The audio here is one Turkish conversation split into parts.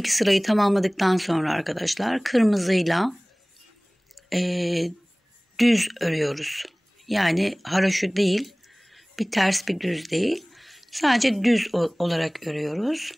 Evet şimdi e, 12 sırayı tamamladıktan sonra arkadaşlar kırmızıyla e, düz örüyoruz. Yani haraşo değil bir ters bir düz değil. Sadece düz olarak örüyoruz.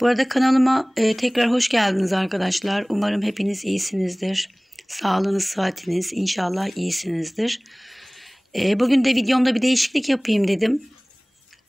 Bu arada kanalıma e, tekrar hoş geldiniz arkadaşlar. Umarım hepiniz iyisinizdir. Sağlığınız, sıhhatiniz inşallah iyisinizdir. E, bugün de videomda bir değişiklik yapayım dedim.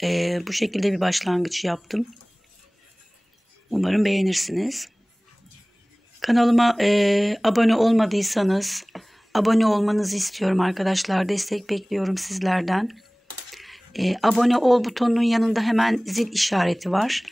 E, bu şekilde bir başlangıç yaptım. Umarım beğenirsiniz. Kanalıma e, abone olmadıysanız abone olmanızı istiyorum arkadaşlar. Destek bekliyorum sizlerden. E, abone ol butonunun yanında hemen zil işareti var.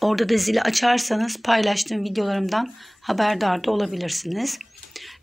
Orada da zili açarsanız paylaştığım videolarımdan haberdar da olabilirsiniz.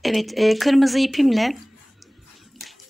Evet e, kırmızı ipimle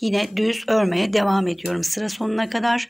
yine düz örmeye devam ediyorum sıra sonuna kadar.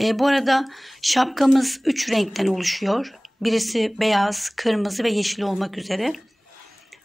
E, bu arada şapkamız 3 renkten oluşuyor. Birisi beyaz, kırmızı ve yeşil olmak üzere.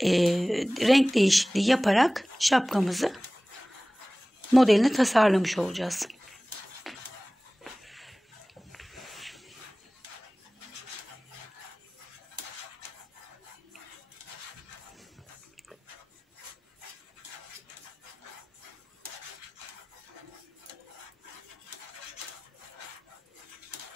E, renk değişikliği yaparak şapkamızı modelini tasarlamış olacağız.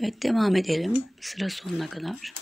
Evet devam edelim sıra sonuna kadar.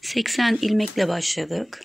Seksen ilmekle başladık.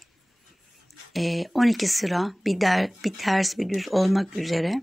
12 ee, sıra bir der bir ters bir düz olmak üzere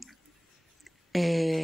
ee,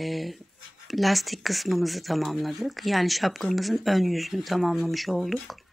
lastik kısmımızı tamamladık. Yani şapkamızın ön yüzünü tamamlamış olduk.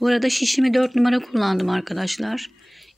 Bu arada şişimi 4 numara kullandım arkadaşlar.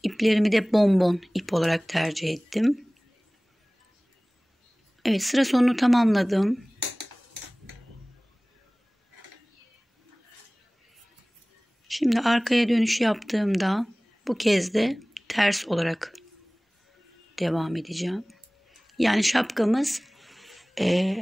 İplerimi de bonbon ip olarak tercih ettim. Evet sıra sonunu tamamladım. Şimdi arkaya dönüş yaptığımda bu kez de ters olarak devam edeceğim. Yani şapkamız e,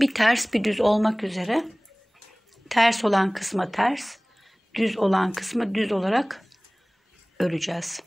bir ters bir düz olmak üzere ters olan kısma ters düz olan kısmı düz olarak öreceğiz.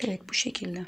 Evet bu şekilde.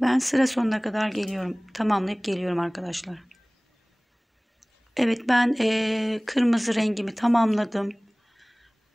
Ben sıra sonuna kadar geliyorum. Tamamlayıp geliyorum arkadaşlar. Evet ben e, kırmızı rengimi tamamladım.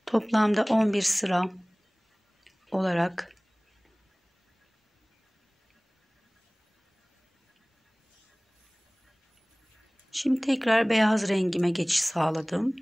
Toplamda 11 sıra olarak Şimdi tekrar beyaz rengime geçiş sağladım.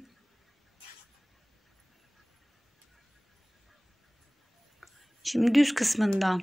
Şimdi düz kısmından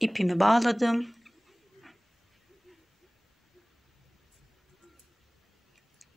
ipimi bağladım.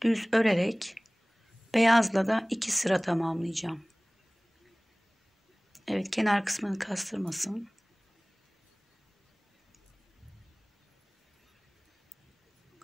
Düz örerek beyazla da iki sıra tamamlayacağım. Evet kenar kısmını kastırmasın.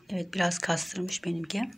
Evet biraz kastırmış benimki.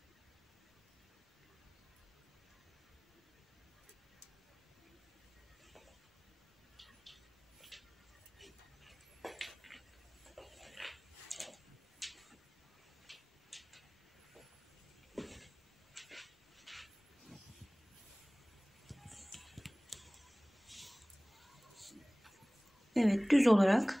Evet düz olarak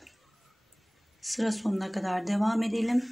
sıra sonuna kadar devam edelim.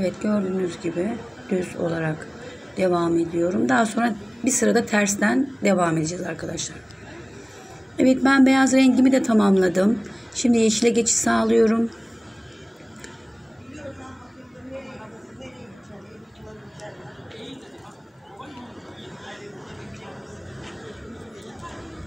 Evet gördüğünüz gibi düz olarak devam ediyorum. Daha sonra bir sırada tersten devam edeceğiz arkadaşlar. Evet ben beyaz rengimi de tamamladım. Şimdi yeşile geçiş sağlıyorum.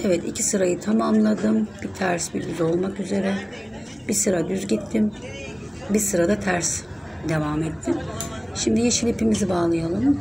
Evet iki sırayı tamamladım. Bir ters bir düz olmak üzere. Bir sıra düz gittim. Bir sırada ters devam ettim. Şimdi yeşil ipimizi bağlayalım.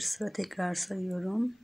11 sıra tekrar sayıyorum.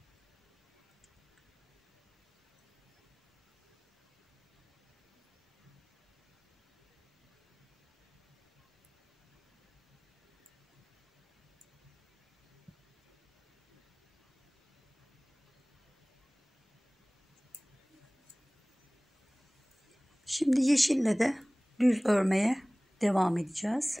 Şimdi yeşille de düz örmeye devam edeceğiz.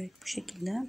Evet bu şekilde.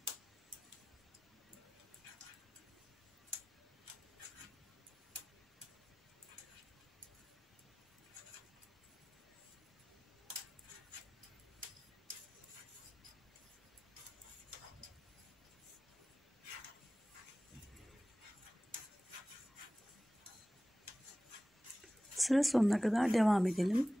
Sıra sonuna kadar devam edelim.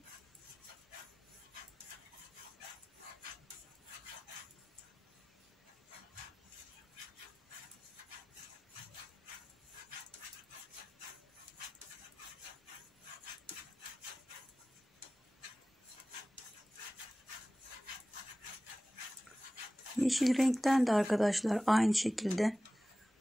Yeşil renkten de arkadaşlar aynı şekilde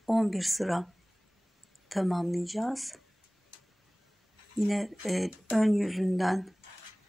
11 sıra tamamlayacağız. Yine e, ön yüzünden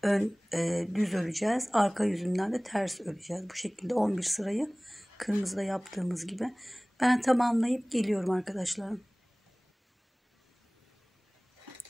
ön e, düz öreceğiz. Arka yüzünden de ters öreceğiz. Bu şekilde 11 sırayı kırmızıda yaptığımız gibi. Ben tamamlayıp geliyorum arkadaşlar.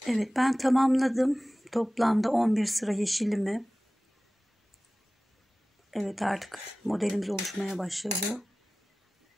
Evet ben tamamladım. Toplamda 11 sıra yeşilimi. Evet artık modelimiz oluşmaya başladı.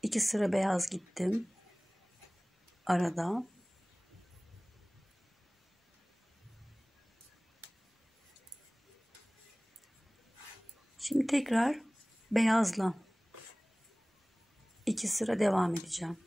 2 sıra beyaz gittim. Arada. Şimdi tekrar beyazla iki sıra devam edeceğim.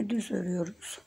Yine düz örüyoruz.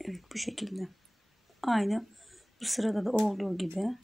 Evet bu şekilde. Aynı bu sırada da olduğu gibi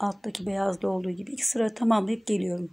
alttaki beyazda olduğu gibi iki sıra tamamlayıp geliyorum.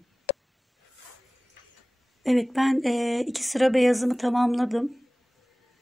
Evet ben e, iki sıra beyazımı tamamladım.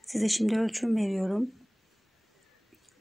Size şimdi ölçüm veriyorum.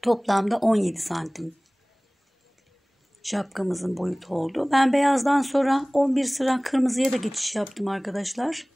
Toplamda 17 santim şapkamızın boyutu oldu. Ben beyazdan sonra 11 sıra kırmızıya da geçiş yaptım arkadaşlar.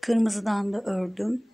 Kırmızıdan da ördüm.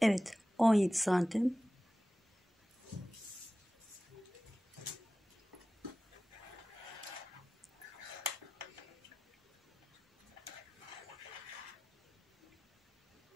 Evet 17 santim.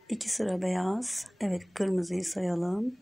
İki sıra beyaz. Evet kırmızıyı sayalım.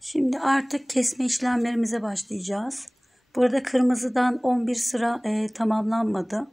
Şimdi artık kesme işlemlerimize başlayacağız. Burada kırmızıdan 11 sıra e, tamamlanmadı.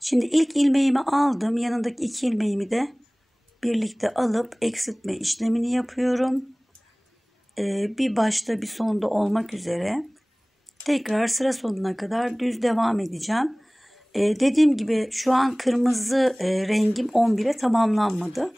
Şimdi ilk ilmeğimi aldım. Yanındaki iki ilmeğimi de birlikte alıp eksiltme işlemini yapıyorum. E, bir başta bir sonda olmak üzere. Tekrar sıra sonuna kadar düz devam edeceğim. E, dediğim gibi şu an kırmızı e, rengim 11'e tamamlanmadı.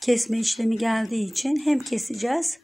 Kesme işlemi geldiği için hem keseceğiz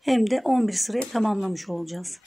hem de 11 sıraya tamamlamış olacağız.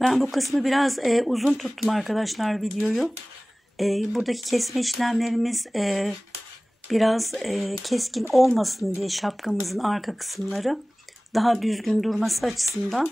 Ben bu kısmı biraz e, uzun tuttum arkadaşlar videoyu. E, buradaki kesme işlemlerimiz e, biraz e, keskin olmasın diye şapkamızın arka kısımları daha düzgün durması açısından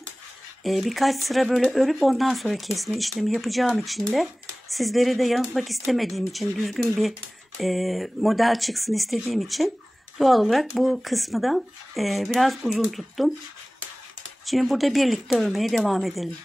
e, birkaç sıra böyle örüp ondan sonra kesme işlemi yapacağım için de sizleri de yanıltmak istemediğim için düzgün bir e, model çıksın istediğim için doğal olarak bu kısmı da e, biraz uzun tuttum. Şimdi burada birlikte örmeye devam edelim.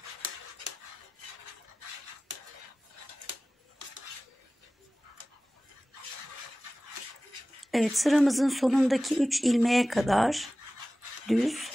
Evet sıramızın sonundaki 3 ilmeğe kadar düz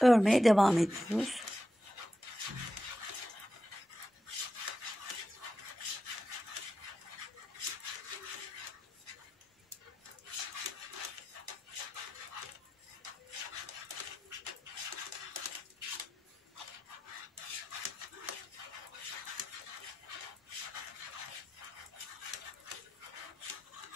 örmeye devam ediyoruz.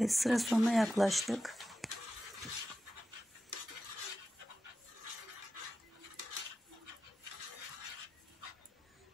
Evet sıra sonuna yaklaştık.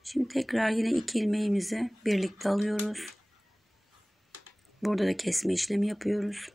Şimdi tekrar yine iki ilmeğimizi birlikte alıyoruz. Burada da kesme işlemi yapıyoruz.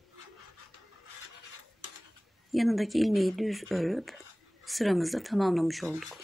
yanındaki ilmeği düz örüp sıramızda tamamlamış olduk.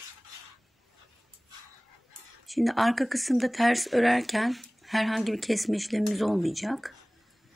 Şimdi arka kısımda ters örerken herhangi bir kesme işlemimiz olmayacak.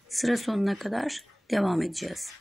Sıra sonuna kadar devam edeceğiz.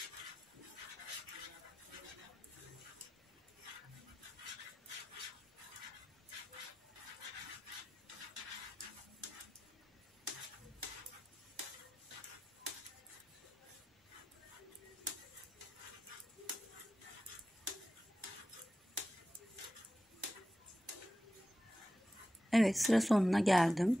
Evet sıra sonuna geldim.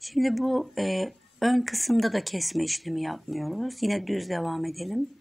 Şimdi bu e, ön kısımda da kesme işlemi yapmıyoruz. Yine düz devam edelim.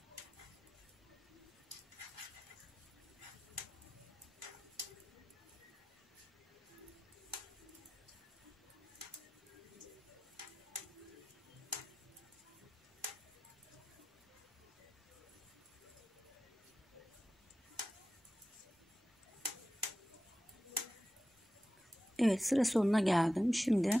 Evet sıra sonuna geldim. Şimdi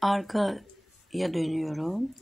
arkaya dönüyorum.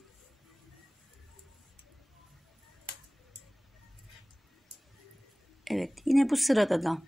Evet yine bu sırada da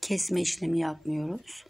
kesme işlemi yapmıyoruz.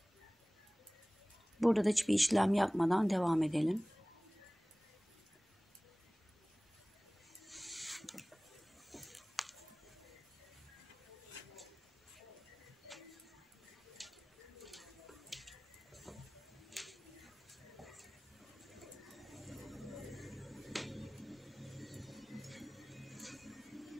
Burada da hiçbir işlem yapmadan devam edelim.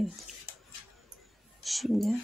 Evet. Şimdi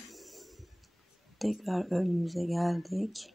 tekrar önümüze geldik.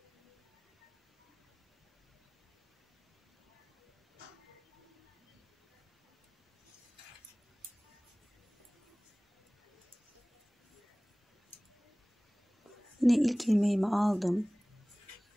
Yine ilk ilmeğimi aldım.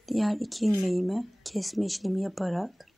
Diğer iki ilmeğimi kesme işlemi yaparak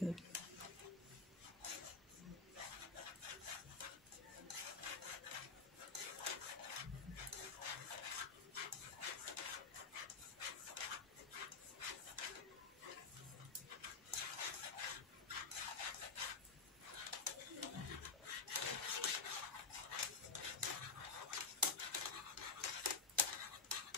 devam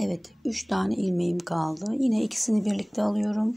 Evet, 3 tane ilmeğim kaldı. Yine ikisini birlikte alıyorum.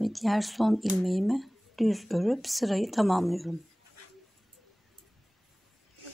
Ve diğer son ilmeğimi düz örüp sırayı tamamlıyorum.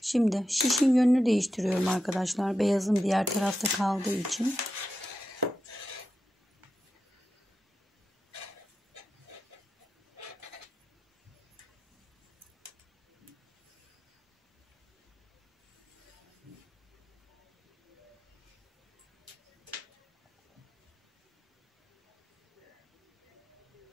Şimdi şişin yönünü değiştiriyorum arkadaşlar. Beyazım diğer tarafta kaldığı için.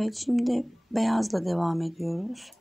Evet şimdi beyazla devam ediyoruz.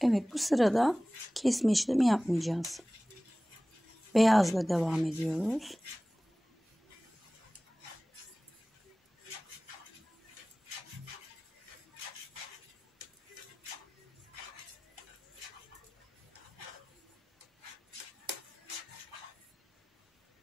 Evet bu sırada kesme işlemi yapmayacağız. Beyazla devam ediyoruz.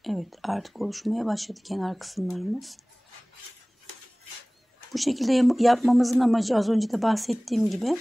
Evet artık oluşmaya başladı kenar kısımlarımız. Bu şekilde yapmamızın amacı az önce de bahsettiğim gibi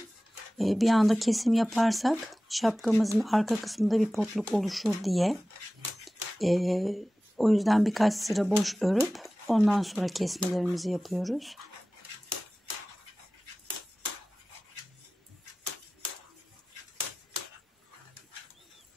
e, bir anda kesim yaparsak şapkamızın arka kısmında bir potluk oluşur diye. E, o yüzden birkaç sıra boş örüp ondan sonra kesmelerimizi yapıyoruz.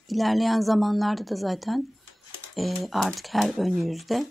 İlerleyen zamanlarda da zaten artık her ön yüzde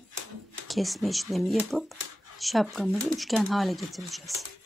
kesme işlemi yapıp şapkamızı üçgen hale getireceğiz.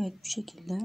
Evet bu şekilde.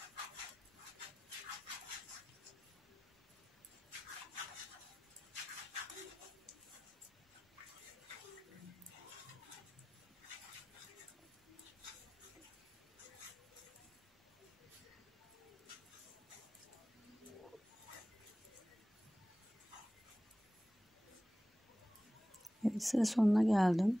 Evet sıra sonuna geldim.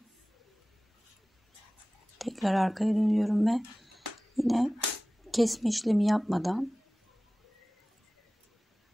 Tekrar arkaya dönüyorum ve yine kesme işlemi yapmadan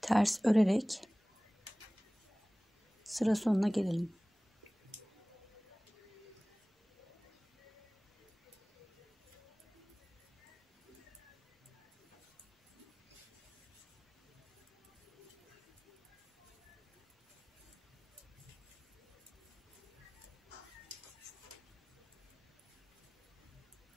ters örerek sıra sonuna gelelim.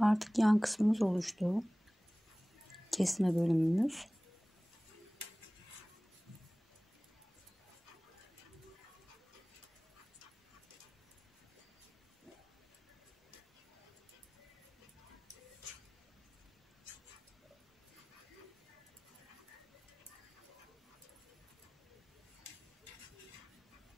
Artık yan kısmımız oluştu. Kesme bölümümüz.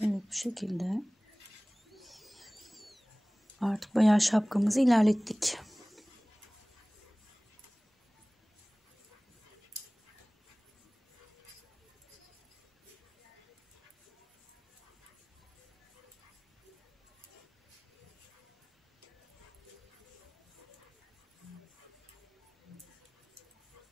Evet bu şekilde. Artık bayağı şapkamızı ilerlettik.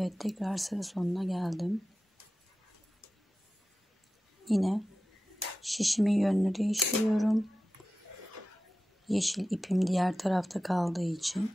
Evet tekrar sıra sonuna geldim. Yine şişimin yönünü değiştiriyorum. Yeşil ipim diğer tarafta kaldığı için.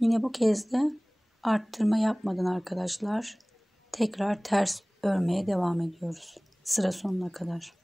Yine bu kez de arttırma yapmadan arkadaşlar tekrar ters örmeye devam ediyoruz. Sıra sonuna kadar.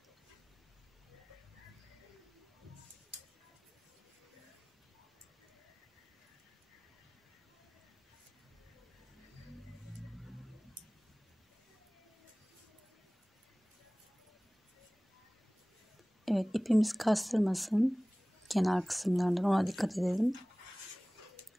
Evet ipimiz kastırmasın kenar kısımlarından ona dikkat edelim.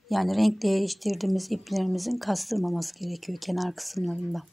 Yani renk değiştirdiğimiz iplerimizin kastırmaması gerekiyor kenar kısımlarında.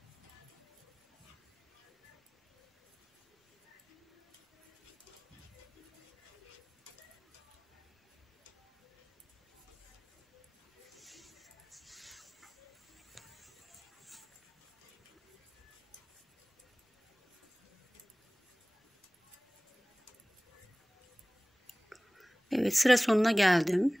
Evet sıra sonuna geldim.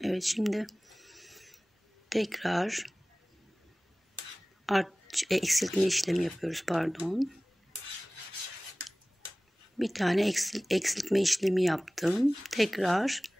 Evet şimdi tekrar art e, eksiltme işlemi yapıyoruz pardon. Bir tane eksil, eksiltme işlemi yaptım. Tekrar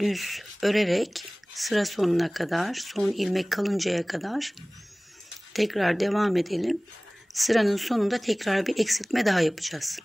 düz örerek sıra sonuna kadar, son ilmek kalıncaya kadar tekrar devam edelim. Sıranın sonunda tekrar bir eksiltme daha yapacağız.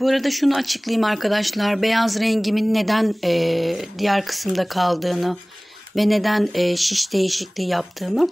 Bu arada şunu açıklayayım arkadaşlar. Beyaz rengimin neden e, diğer kısımda kaldığını ve neden e, şiş değişikliği yaptığımı.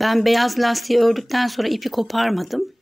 Ben beyaz lastiği ördükten sonra ipi koparmadım.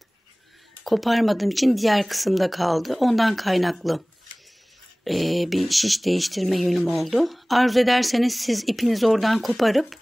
Koparmadığım için diğer kısımda kaldı. Ondan kaynaklı e, bir şiş değiştirme yönüm oldu. Arzu ederseniz siz ipinizi oradan koparıp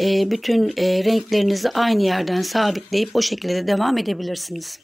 e, bütün e, renklerinizi aynı yerden sabitleyip o şekilde de devam edebilirsiniz.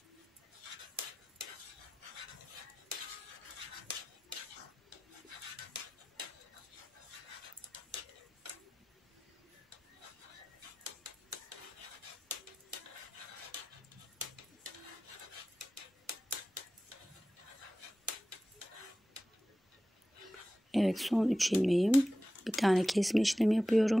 Evet son 3 ilmeğim. Bir tane kesme işlemi yapıyorum.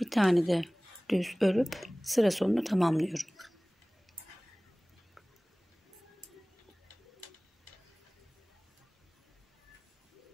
Bir tane de düz örüp sıra sonunu tamamlıyorum.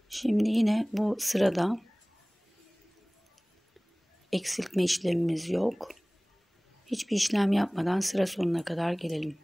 Şimdi yine bu sırada eksiltme işlemimiz yok. Hiçbir işlem yapmadan sıra sonuna kadar gelelim.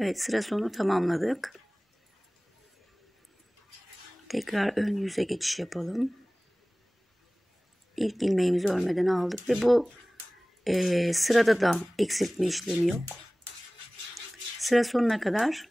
Evet sıra sonu tamamladık. Tekrar ön yüze geçiş yapalım. İlk ilmeğimizi örmeden aldık ve bu e, sırada da eksiltme işlemi yok. Sıra sonuna kadar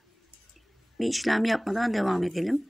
bir işlem yapmadan devam edelim.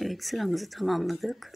Evet sıramızı tamamladık.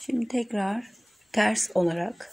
Şimdi tekrar ters olarak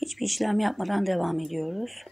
Hiçbir işlem yapmadan devam ediyoruz.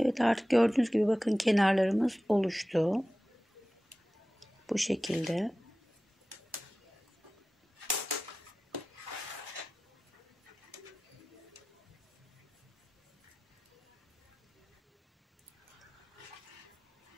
Evet artık gördüğünüz gibi bakın kenarlarımız oluştu. Bu şekilde.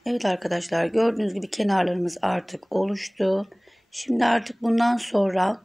Evet arkadaşlar gördüğünüz gibi kenarlarımız artık oluştu. Şimdi artık bundan sonra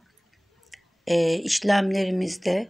e, işlemlerimizde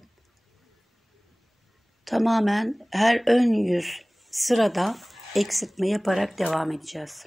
tamamen her ön yüz sırada eksiltme yaparak devam edeceğiz.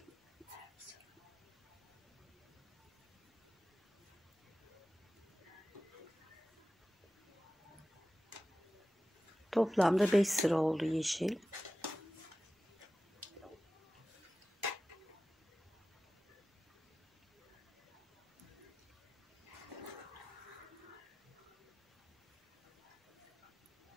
Toplamda 5 sıra oldu yeşil.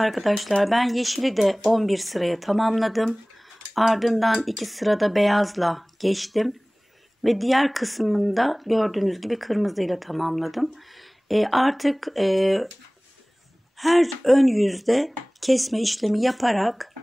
Arkadaşlar ben yeşili de 11 sıraya tamamladım. Ardından 2 sırada beyazla geçtim. Ve diğer kısmında gördüğünüz gibi kırmızıyla tamamladım. E, artık e, her ön yüzde kesme işlemi yaparak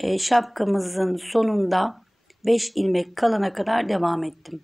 e, şapkamızın sonunda 5 ilmek kalana kadar devam ettim.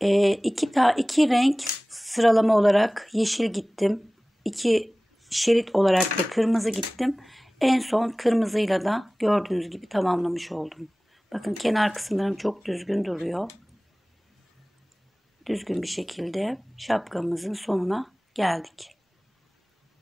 E, iki, ta, iki renk sıralama olarak yeşil gittim. 2 şerit olarak da kırmızı gittim. En son kırmızıyla da gördüğünüz gibi tamamlamış oldum. Bakın kenar kısımlarım çok düzgün duruyor. Düzgün bir şekilde şapkamızın sonuna geldik.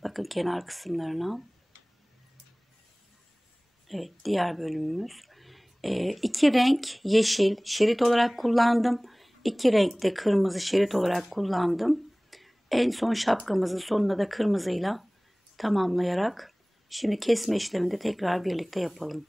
Bakın kenar kısımlarına. Evet diğer bölümümüz. Ee, iki renk yeşil şerit olarak kullandım. İki renk de kırmızı şerit olarak kullandım. En son şapkamızın sonuna da kırmızıyla tamamlayarak şimdi kesme işleminde tekrar birlikte yapalım.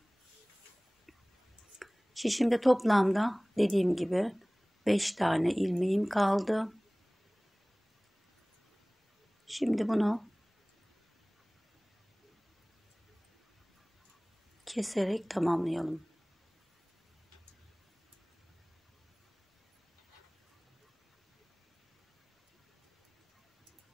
Şişimde toplamda dediğim gibi 5 tane ilmeğim kaldı. Şimdi bunu keserek tamamlayalım.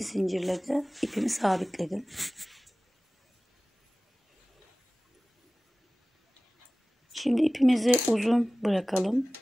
Bir zincirle ipimi sabitledim. Şimdi ipimizi uzun bırakalım.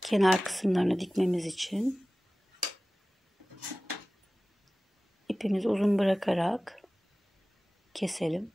Kenar kısımlarını dikmemiz için. İpimizi uzun bırakarak keselim.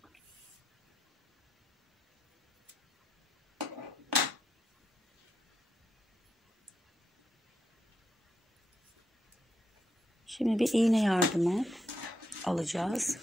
Şimdi bir iğne yardımı alacağız.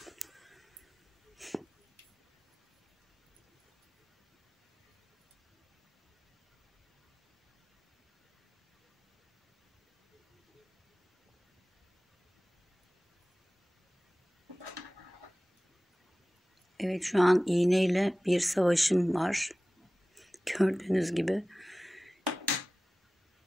Evet şu an iğneyle bir savaşım var. Gördüğünüz gibi.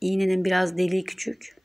İğnenin biraz deliği küçük.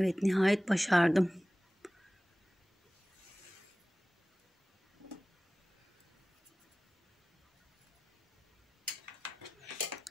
Evet nihayet başardım.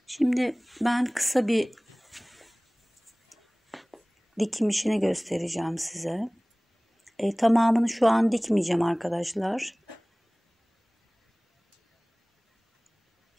Şimdi ben kısa bir dikim işini göstereceğim size. E, tamamını şu an dikmeyeceğim arkadaşlar.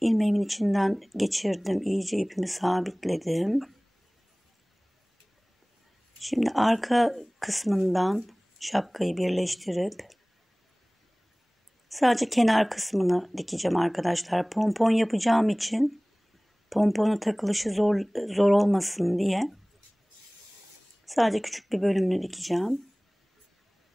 İlmeğimin içinden geçirdim. iyice ipimi sabitledim. Şimdi arka kısmından şapkayı birleştirip sadece kenar kısmını dikeceğim arkadaşlar. Pompon yapacağım için pomponun takılışı zor, zor olmasın diye sadece küçük bir bölümünü dikeceğim.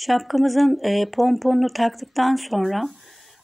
Şapkamızın e, pomponunu taktıktan sonra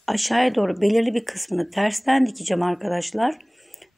aşağıya doğru belirli bir kısmını tersten dikeceğim arkadaşlar.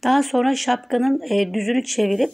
Daha sonra şapkanın e, düzünü çevirip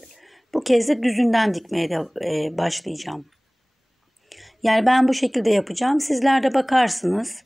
bu kez de düzünden dikmeye de e, başlayacağım. Yani ben bu şekilde yapacağım. Sizler de bakarsınız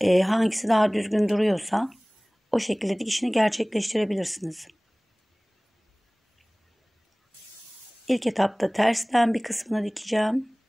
e, hangisi daha düzgün duruyorsa o şekilde dikişini gerçekleştirebilirsiniz. İlk etapta tersten bir kısmını dikeceğim.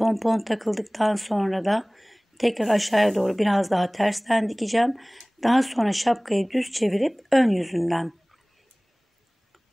Pompon takıldıktan sonra da tekrar aşağıya doğru biraz daha tersten dikeceğim. Daha sonra şapkayı düz çevirip ön yüzünden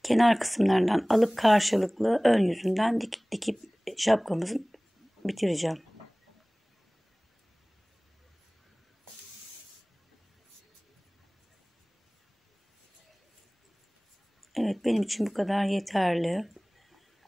kenar kısımlarından alıp karşılıklı ön yüzünden dik, dikip şapkamızı bitireceğim. Evet benim için bu kadar yeterli.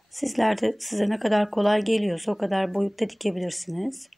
Sizler de size ne kadar kolay geliyorsa o kadar boyutta dikebilirsiniz.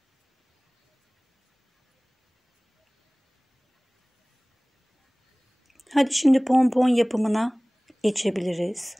Hadi şimdi pompon yapımına geçebiliriz.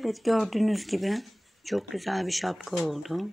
Evet gördüğünüz gibi çok güzel bir şapka oldu.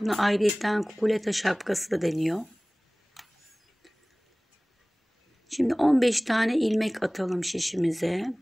Buna ayrıyetten kukuleta şapkası da deniyor. Şimdi 15 tane ilmek atalım şişimize.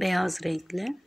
Beyaz renkli.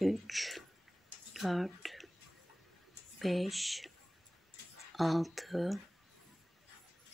Üç, dört, beş, altı,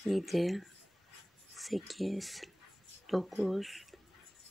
yedi, sekiz, dokuz,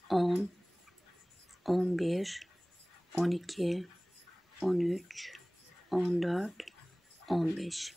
on, on bir, on iki, 13, 14, 15.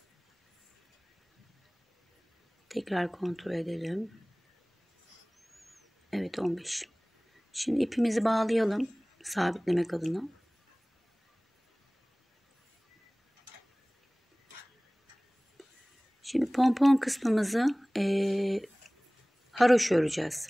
Tekrar kontrol edelim. Evet 15. Şimdi ipimizi bağlayalım sabitlemek adına. Şimdi pompon kısmımızı eee haroş öreceğiz.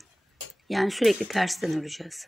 Yani sürekli tersten öreceğiz.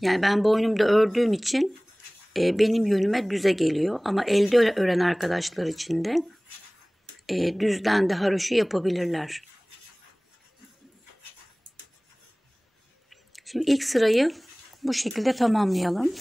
Yani ben boynumda ördüğüm için e, benim yönüme düze geliyor. Ama elde ören arkadaşlar için de e, düzden de haroşu yapabilirler. Şimdi ilk sırayı bu şekilde tamamlayalım.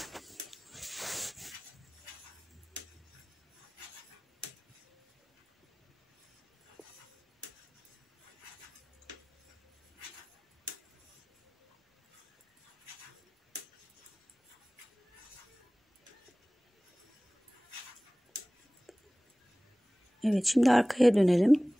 Evet şimdi arkaya dönelim.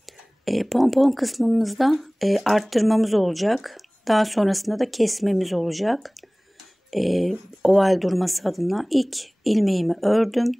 E, pompon kısmımızda e, arttırmamız olacak. Daha sonrasında da kesmemiz olacak. E, oval durması adına ilk ilmeğimi ördüm.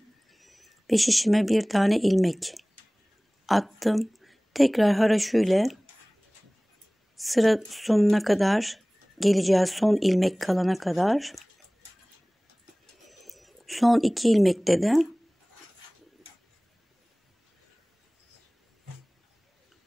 Ve şişime bir tane ilmek attım. Tekrar haraşuyla sıra sonuna kadar geleceğiz. Son ilmek kalana kadar. Son iki ilmekte de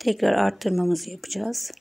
tekrar arttırmamızı yapacağız.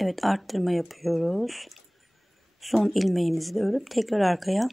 Evet arttırma yapıyoruz. Son ilmeğimizi de örüp tekrar arkaya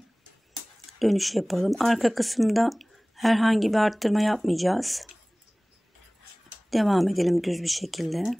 dönüş yapalım. Arka kısımda herhangi bir arttırma yapmayacağız. Devam edelim düz bir şekilde.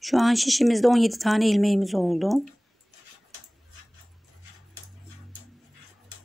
Şu an şişimizde 17 tane ilmeğimiz oldu.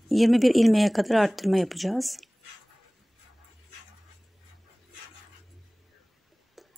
21 ilmeğe kadar arttırma yapacağız.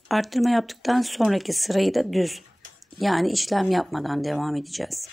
Arttırma yaptıktan sonraki sırayı da düz yani işlem yapmadan devam edeceğiz.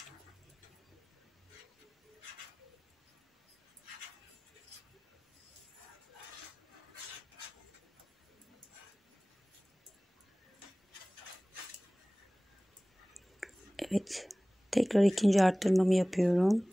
Evet. Tekrar ikinci arttırmamı yapıyorum.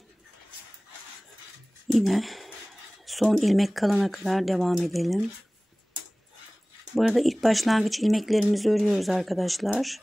Yine son ilmek kalana kadar devam edelim. Burada ilk başlangıç ilmeklerimizi örüyoruz arkadaşlar.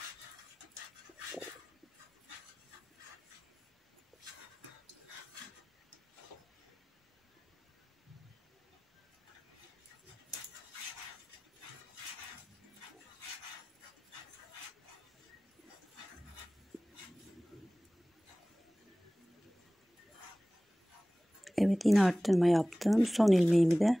Evet yine arttırma yaptım. Son ilmeğimi de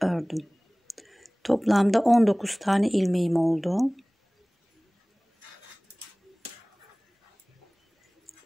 ördüm. Toplamda 19 tane ilmeğim oldu.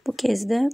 Bu kez de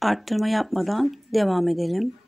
arttırma yapmadan devam edelim.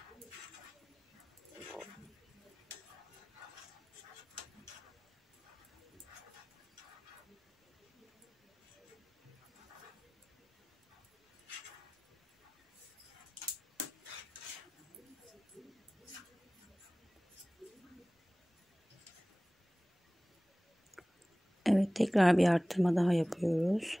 Evet tekrar bir arttırma daha yapıyoruz.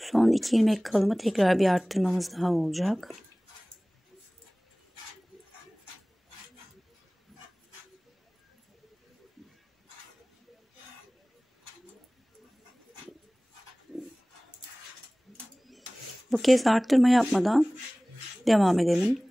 Son iki ilmek kalımı tekrar bir arttırmamız daha olacak. Kez arttırma yapmadan devam edelim.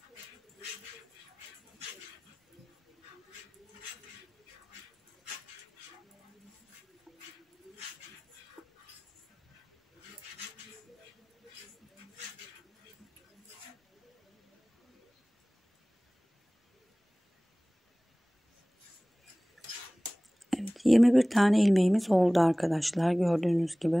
21 tane ilmeğimiz oldu arkadaşlar gördüğünüz gibi.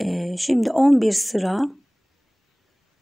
Ee, şimdi 11 sıra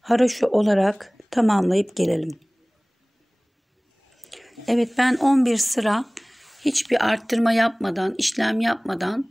haroşa olarak tamamlayıp gelelim. Evet ben 11 sıra hiçbir arttırma yapmadan, işlem yapmadan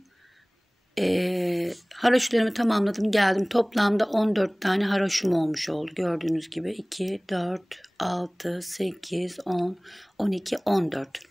e, haroşlarımı tamamladım geldim. Toplamda 14 tane haroşum olmuş oldu. Gördüğünüz gibi 2, 4, 6, 8, 10, 12, 14.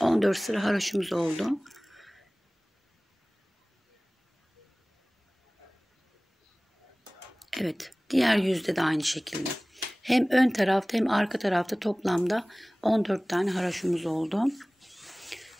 14 sıra haroşumuz oldu. Evet. Diğer yüzde de aynı şekilde. Hem ön tarafta hem arka tarafta toplamda 14 tane haraşımız oldu.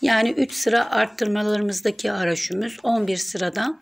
Yani 3 sıra arttırmalarımızdaki haraşımız 11 sırada.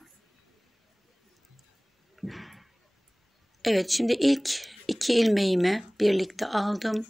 Evet şimdi ilk iki ilmeğimi birlikte aldım.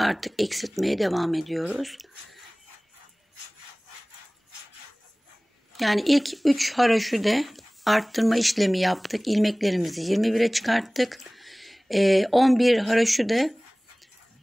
Artık eksiltmeye devam ediyoruz. Yani ilk 3 haraşüde arttırma işlemi yaptık. İlmeklerimizi 21'e çıkarttık. 11 ee, haraşüde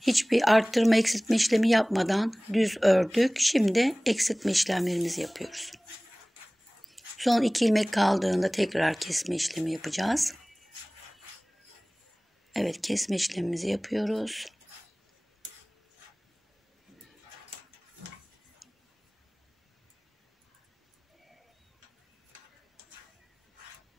hiçbir arttırma eksiltme işlemi yapmadan düz ördük. Şimdi eksiltme işlemlerimizi yapıyoruz. Son iki ilmek kaldığında tekrar kesme işlemi yapacağız. Evet kesme işlemimizi yapıyoruz.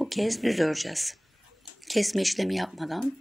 Bu kez düz öreceğiz. Kesme işlemi yapmadan.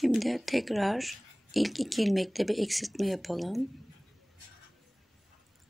Şimdi tekrar ilk iki ilmekte bir eksiltme yapalım.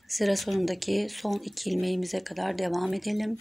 Sıra sonundaki son iki ilmeğimize kadar devam edelim.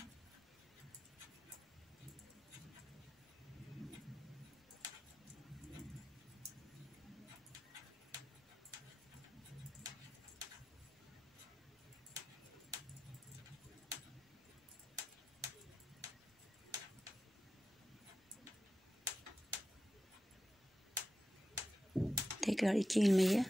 Tekrar iki ilmeği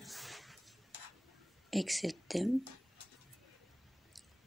eksilttim.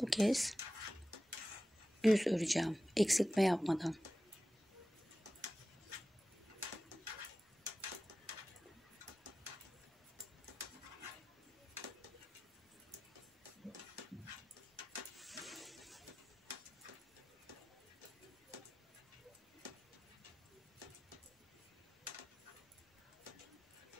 Bu kez düz öreceğim. Eksiltme yapmadan.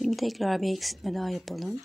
Şimdi tekrar bir eksiltme daha yapalım.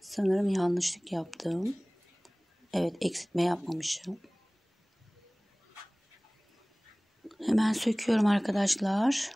Sanırım yanlışlık yaptım. Evet eksiltme yapmamışım. Hemen söküyorum arkadaşlar.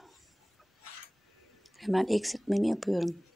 Hemen eksiltmemi yapıyorum.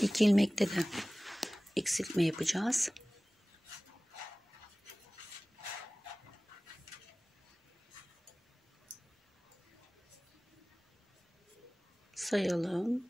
Son iki ilmekte de eksiltme yapacağız. Sayalım.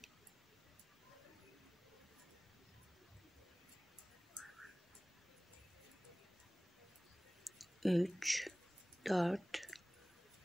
Üç, dört,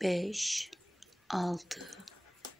beş, altı,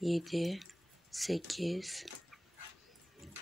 yedi, sekiz,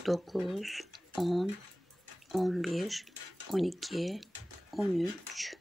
9, 10, 11, 12, 13,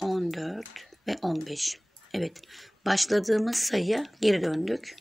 14 ve 15. Evet başladığımız sayıya geri döndük.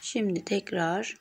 Şimdi tekrar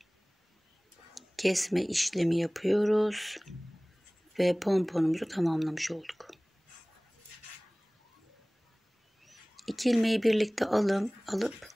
kesme işlemi yapıyoruz ve pomponumuzu tamamlamış olduk. İki ilmeği birlikte alım, alıp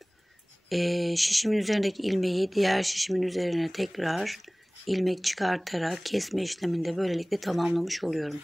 e, şişimin üzerindeki ilmeği diğer şişimin üzerine tekrar ilmek çıkartarak kesme işleminde böylelikle tamamlamış oluyorum.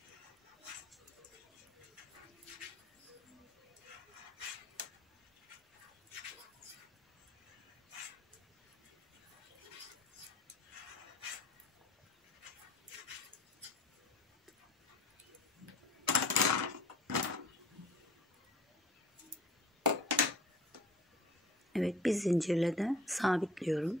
Evet bir zincirle de sabitliyorum.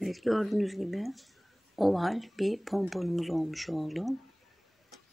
Evet gördüğünüz gibi oval bir pomponumuz olmuş oldu.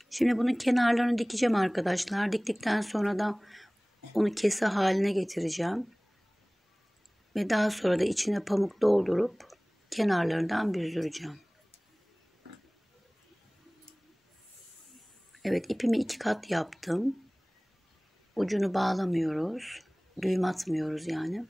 Şimdi bunun kenarlarını dikeceğim arkadaşlar. Diktikten sonra da onu kese haline getireceğim. Ve daha sonra da içine pamuk doldurup kenarlarından büzdüreceğim. Evet ipimi iki kat yaptım. Ucunu bağlamıyoruz. Düğüm atmıyoruz yani.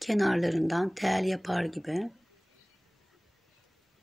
Kenarlarından tel yapar gibi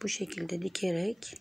bu şekilde dikerek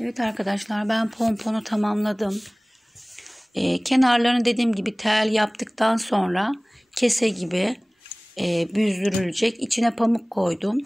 Evet arkadaşlar ben pomponu tamamladım. Ee, kenarlarını dediğim gibi tel yaptıktan sonra kese gibi e, büzdürülecek. İçine pamuk koydum.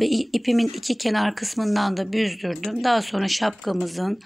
Ve ipimin iki kenar kısmından da büzdürdüm. Daha sonra şapkamızın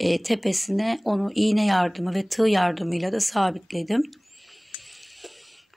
e, tepesine onu iğne yardımı ve tığ yardımıyla da sabitledim.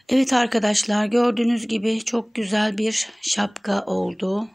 Evet arkadaşlar gördüğünüz gibi çok güzel bir şapka oldu.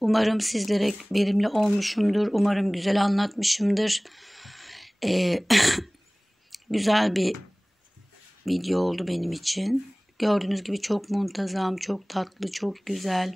Umarım sizlere verimli olmuşumdur. Umarım güzel anlatmışımdır. Ee, güzel bir video oldu benim için. Gördüğünüz gibi çok muntazam, çok tatlı, çok güzel.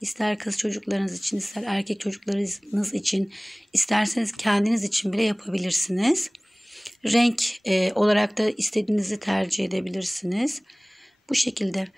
İster kız çocuklarınız için, ister erkek çocuklarınız için, isterseniz kendiniz için bile yapabilirsiniz. Renk e, olarak da istediğinizi tercih edebilirsiniz. Bu şekilde.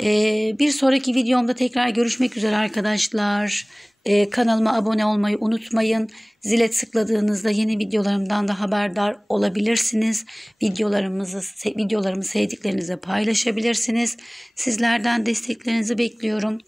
Ee, bir sonraki videomda tekrar görüşmek üzere arkadaşlar. Ee, kanalıma abone olmayı unutmayın. Zile tıkladığınızda yeni videolarımdan da haberdar olabilirsiniz. Videolarımızı videolarımı sevdiklerinize paylaşabilirsiniz. Sizlerden desteklerinizi bekliyorum.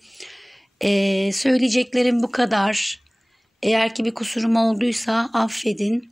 Ee, söyleyeceklerim bu kadar. Eğer ki bir kusurum olduysa affedin.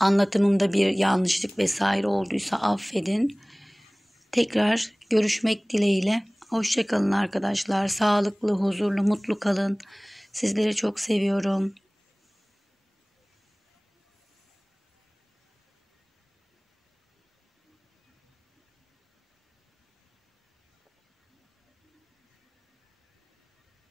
Anlatımımda bir yanlışlık vesaire olduysa affedin. Tekrar görüşmek dileğiyle. Hoşçakalın arkadaşlar. Sağlıklı, huzurlu, mutlu kalın. Sizleri çok seviyorum.